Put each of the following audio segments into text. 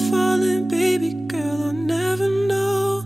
falling, baby girl, I'll never know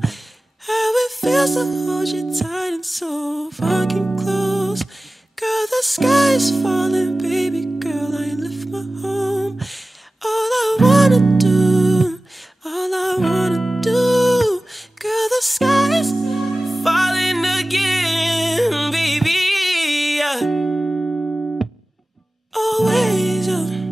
how it feels to hold you tight and so fucking close. Girl, the sky is falling, baby girl, I lift my home.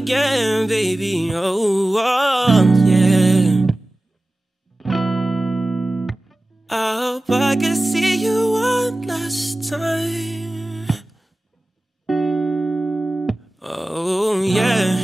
Again, baby. Oh, oh, yeah. I hope I can see you one last time. Oh, yeah.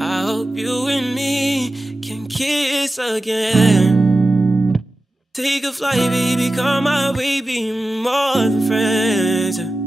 I hope you and me can kiss again. Take a flight, baby, come my way, be more than friends.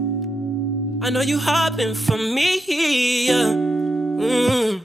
I know you hopping for me, yeah. Mm.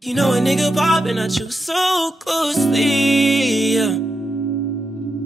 You know a nigga popping at you so closely, yeah.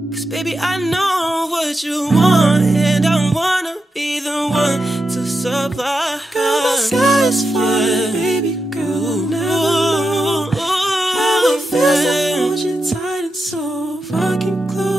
Cause baby, I know what you want, and I wanna be the one to supply. Girl, the sky is falling, baby girl. Never know how it feels to hold you tight and so fucking close.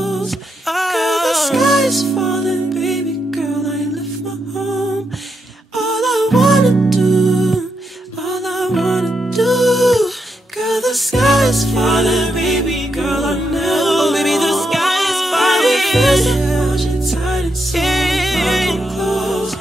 Wanna do. Girl, the sky is falling, baby girl. I know, oh, baby, the sky is falling. How it feels to hold you tight and so fucking close.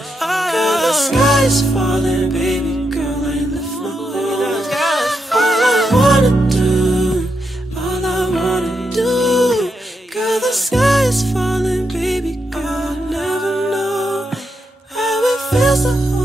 Girl, the sky is falling, baby girl. I lift my home. All I wanna do, all I wanna do. Girl, the sky is falling, baby girl. I never know how it feels to hold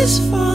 you